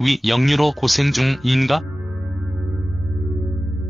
위 역류로 고생 중인가?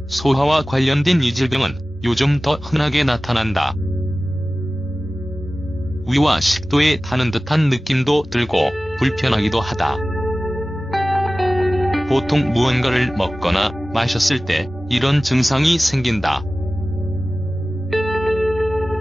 소화와 관련된 이 질병은 요즘 더 흔하게 나타난다. 위와 식도에 타는 듯한 느낌도 들고 불편하기도 하다. 보통 무언가를 먹거나 마셨을 때 이런 증상이 생긴다.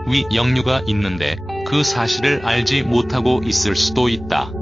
위 역류가 있는데 그 사실을 알지 못하고 있을 수도 있다.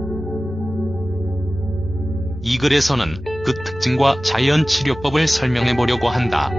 이 글에서는 그 특징과 자연 치료법을 설명해 보려고 한다.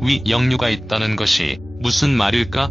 위 역류가 있다는 것이 무슨 말일까?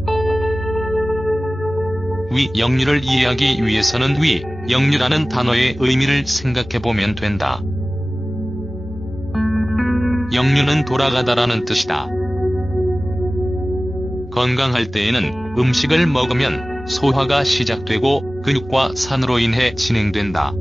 위 역류를 이해하기 위해서는 위 역류라는 단어의 의미를 생각해 보면 된다. 역류는 돌아가다라는 뜻이다. 건강할 때에는 음식을 먹으면 소화가 시작되고 근육과 산으로 인해 진행된다.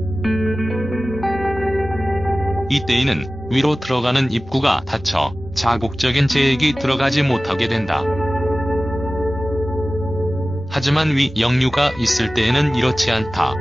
이때에는 위로 들어가는 입구가 닫혀 자국적인 제액이 들어가지 못하게 된다. 하지만 위 역류가 있을 때에는 이렇지 않다.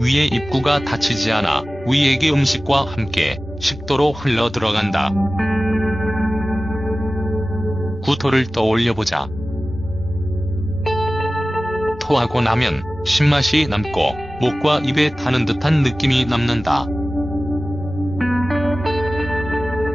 위의 입구가 닫히지 않아 위액이 음식과 함께 식도로 흘러 들어간다. 구토를 떠올려보자. 토하고 나면 신맛이 남고 목과 입에 타는 듯한 느낌이 남는다.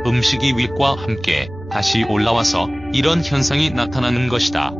음식이 위과 함께 다시 올라와서 이런 현상이 나타나는 것이다.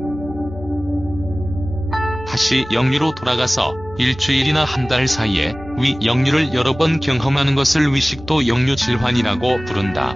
다시 역류로 돌아가서 일주일이나 한 달 사이에 위 역류를 여러 번 경험하는 것을 위식도 역류 질환이라고 부른다.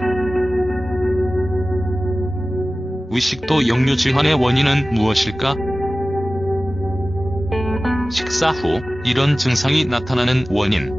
위식도 역류 질환의 원인은 무엇일까? 식사 후 이런 증상이 나타나는 원인.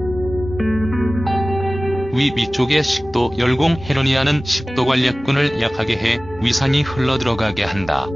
위 위쪽의 식도 열공 헤르니아는 식도 관략근을 약하게 해 위산이 흘러들어가게 한다.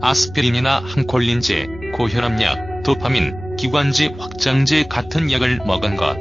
아스피린이나 항콜린제, 고혈압약, 도파민, 기관지 확장제 같은 약을 먹은 것.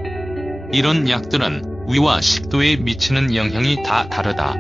이런 약들은 위와 식도에 미치는 영향이 다 다르다.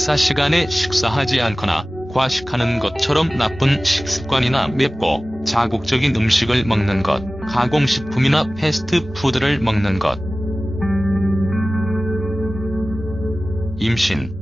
식사 시간에 식사하지 않거나 과식하는 것처럼 나쁜 식습관이나 맵고 자극적인 음식을 먹는 것, 가공식품이나 패스트푸드를 먹는 것. 임신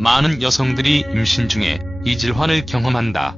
많은 여성들이 임신 중에 이 질환을 경험한다.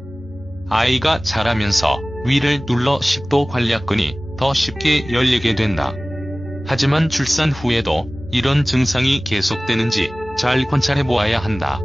아이가 자라면서 위를 눌러 식도 관략근이 더 쉽게 열리게 된다. 하지만 출산 후에도 이런 증상이 계속되는지 잘 관찰해 보아야 한다.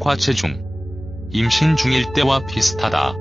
과체중 임신 중일 때와 비슷하다.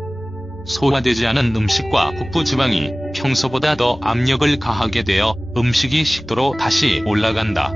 소화되지 않은 음식과 복부 지방이 평소보다 더 압력을 가하게 되어 음식이 식도로 다시 올라간다.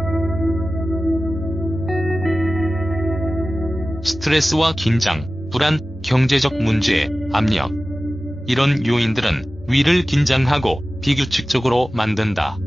스트레스와 긴장, 불안, 경제적 문제, 압력. 이런 요인들은 위를 긴장하고 비규칙적으로 만든다.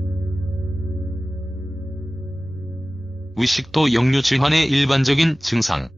위식도 역류 질환의 일반적인 증상.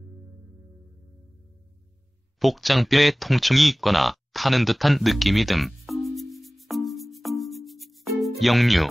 복장뼈에 통증이 있거나 타는 듯한 느낌이 듦. 역류.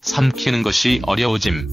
삼키는 것이 어려워짐.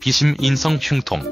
비심 인성 흉통.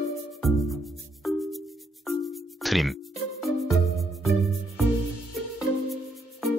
트림.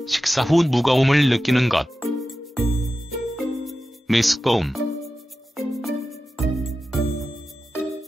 식사 후 무거움을 느끼는 것. 메스꺼움.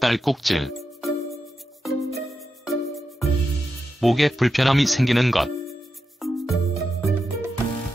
딸꾹질. 목에 불편함이 생기는 것.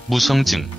무성증.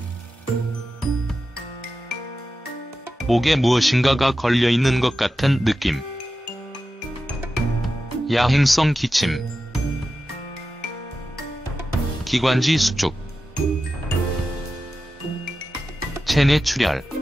목에 무엇인가가 걸려있는 것 같은 느낌. 야행성 기침. 기관지 수축. 체내 출혈.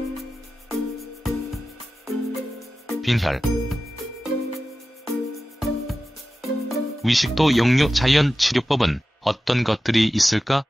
빈혈. 위식도 역류 자연 치료법은 어떤 것들이 있을까?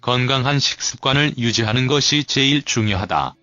건강한 식습관을 유지하는 것이 제일 중요하다.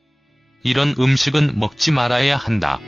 이런 음식은 먹지 말아야 한다.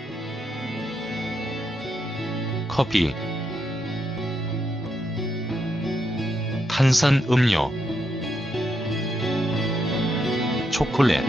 커피, 탄산 음료, 초콜릿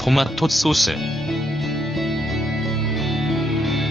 토마토 소스.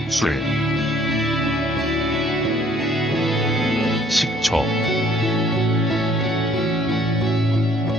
술. 식초.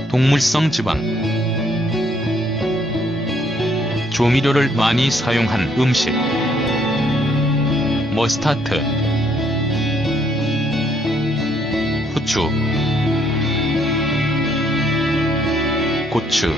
동물성 지방. 조미료를 많이 사용한 음식. 머스타트 후추. 고추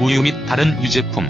우유 및 다른 유제품.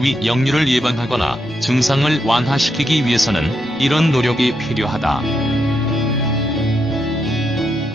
위 역류를 예방하거나 증상을 완화시키기 위해서는 이런 노력이 필요하다.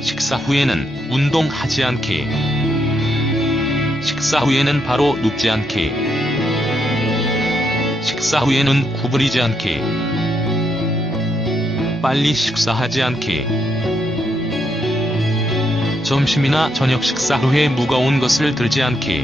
식사 후에는 운동하지 않기. 식사 후에는 바로 눕지 않기. 식사 후에는 구부리지 않기. 빨리 식사하지 않기 점심이나 저녁 식사 후에 무거운 것을 들지 않기.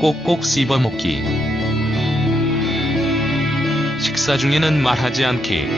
꼭꼭 씹어 먹기. 식사 중에는 말하지 않기.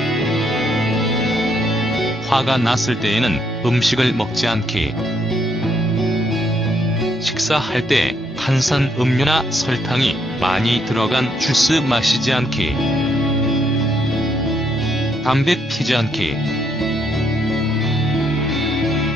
화가 났을 때에는 음식을 먹지 않기. 식사할 때 탄산 음료나 설탕이 많이 들어간 주스 마시지 않기. 담배 피지 않기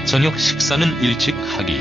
저녁 식사는 일찍 하기.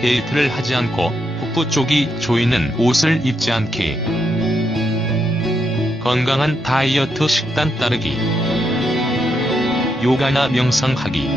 벨트를 하지 않고 복부 쪽이 조이는 옷을 입지 않기. 건강한 다이어트 식단 따르기. 요가나 명상하기.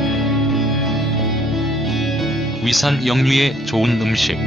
위산 역류에 좋은 음식.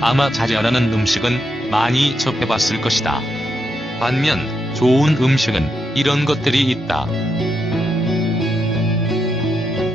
아마 자잘하는 음식은 많이 접해봤을 것이다. 반면 좋은 음식은 이런 것들이 있다.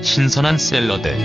신선한 샐러드.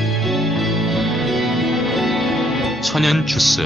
천연 주스.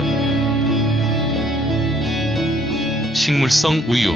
식물성 우유.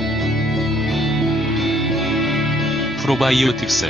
프로바이오틱스.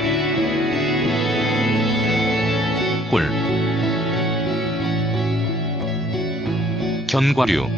꿀 견과류.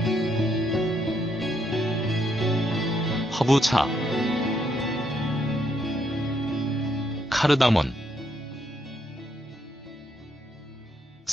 허브차. 카르다몬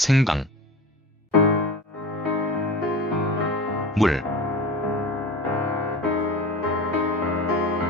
생강. 물.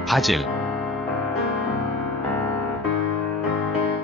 바질.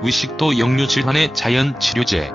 위식도 역류 질환의 자연 치료제.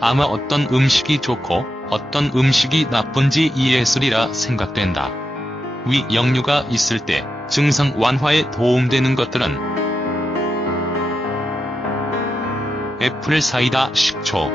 아마 어떤 음식이 좋고 어떤 음식이 나쁜지 이해했으리라 생각된다. 위 역류가 있을 때 증상 완화에 도움되는 것들은 apple cider 식초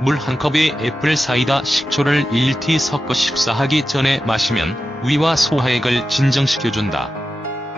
물 한 컵에 apple cider 식초를 1티 섞어 식사하기 전에 마시면 위와 소화액을 진정시켜준다.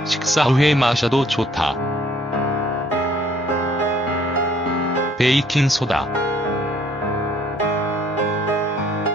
식사 후에 마셔도 좋다. 베이킹소다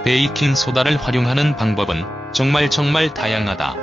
베이킹소다를 활용하는 방법은 정말 정말 다양하다.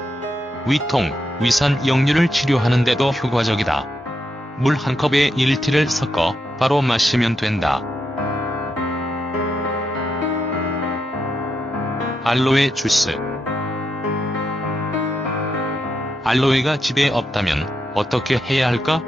위통, 위산 역류를 치료하는데도 효과적이다. 물 한 컵에 1티를 섞어 바로 마시면 된다. 알로에 주스 알로에가 집에 없다면 어떻게 해야 할까?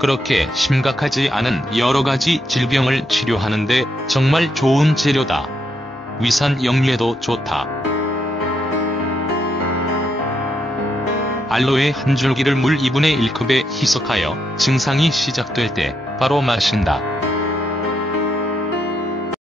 그렇게 심각하지 않은 여러 가지 질병을 치료하는데 정말 좋은 재료다. 위산 역류에도 좋다. 알로에 한 줄기를 물 2분의 1컵에 희석하여 증상이 시작될 때 바로 마신다.